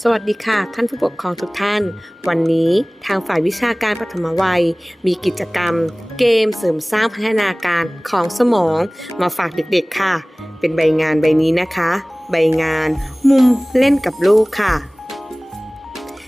สวัสดีค่ะ ท่านผู้ปกครองทุกท่าน วันนี้ทางฝ่ายวิชาการปฐมวัย มีกิจกรรม เกมเสริมสร้างพัฒนาการของสมองมาฝากเด็กๆค่ะ เป็นใบงานใบนี้นะคะ ใบงานมุมเล่นกับลูกค่ะ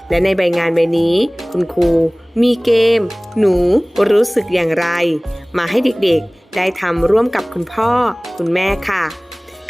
และในใบงานใบนี้ คุณครูมีเกม หนูรู้สึกอย่างไร มาให้เด็กๆ ได้ทำร่วมกับคุณพ่อ คุณแม่ค่ะ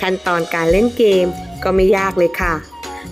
ขั้นตอนการเล่นเกมก็ไม่ยากเลยค่ะ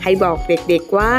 ให้บอกเด็กๆว่า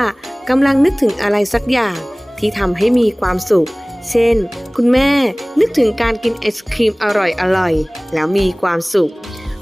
กำลังนึกถึงอะไรสักอย่างที่ทำให้มีความสุข เช่น คุณแม่นึกถึงการกินไอศครีมอร่อยๆ แล้วมีความสุข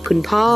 คุณพ่อ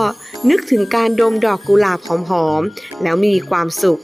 นึกถึงการดมดอกกุหลาบหอมๆ แล้วมีความสุข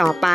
ต่อไป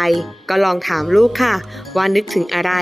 ก็ลองถามลูกค่ะ ว่านึกถึงอะไร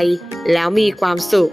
แล้วมีความสุข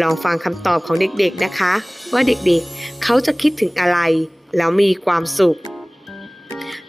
ลองฟังคำตอบของเด็กๆนะคะ ว่าเด็กๆ เขาจะคิดถึงอะไร แล้วมีความสุข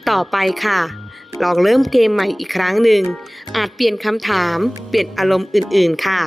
ต่อไปค่ะ ลองเริ่มเกมใหม่อีกครั้งหนึ่ง อาจเปลี่ยนคำถาม เปลี่ยนอารมณ์อื่นๆค่ะ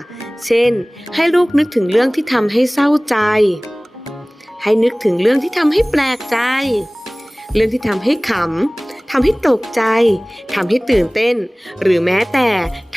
เช่น ให้ลูกนึกถึงเรื่องที่ทำให้เศร้าใจ ให้นึกถึงเรื่องที่ทำให้แปลกใจ เรื่องที่ทำให้ขำทำให้ตกใจทำให้ตื่นเต้น หรือแม้แต่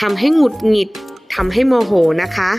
ทำให้หงุดหงิดทำให้โมโหนะคะ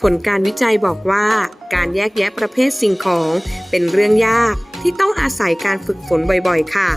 ผลการวิจัยบอกว่า การแยกแยะประเภทสิ่งของเป็นเรื่องยาก ที่ต้องอาศัยการฝึกฝนบ่อยๆ ค่ะ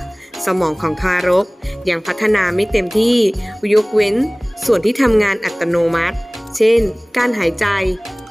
สมองของทารกยังพัฒนาไม่เต็มที่ยกเว้น ส่วนที่ทำงานอัตโนมัติ เช่น การหายใจ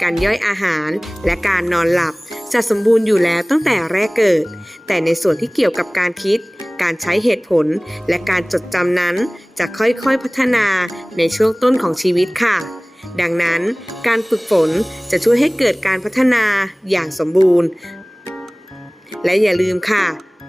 การย่อยอาหาร และการนอนหลับจะสมบูรณ์อยู่แล้วตั้งแต่แรกเกิด แต่ในส่วนที่เกี่ยวกับการคิด การใช้เหตุผล และการจดจำนั้น จะค่อยๆพัฒนาในช่วงต้นของชีวิตค่ะ ดังนั้น การฝึกฝนจะช่วยให้เกิดการพัฒนาอย่างสมบูรณ์ และอย่าลืมค่ะ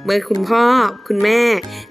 เมื่อคุณพ่อคุณแม่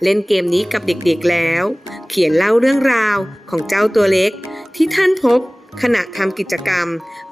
เล่นเกมนี้กับเด็กๆแล้ว เขียนเล่าเรื่องราวของเจ้าตัวเล็ก ที่ท่านพบขณะทำกิจกรรม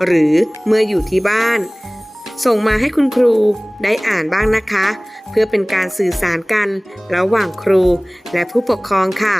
หรือเมื่ออยู่ที่บ้าน ส่งมาให้คุณครูได้อ่านบ้างนะคะ เพื่อเป็นการสื่อสารกันระหว่างครูและผู้ปกครองค่ะ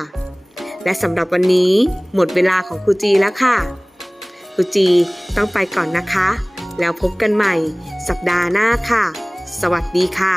และสำหรับวันนี้หมดเวลาของครูจีแล้วค่ะครูจีต้องไปก่อนนะคะ แล้วพบกันใหม่สัปดาห์หน้าค่ะ สวัสดีค่ะ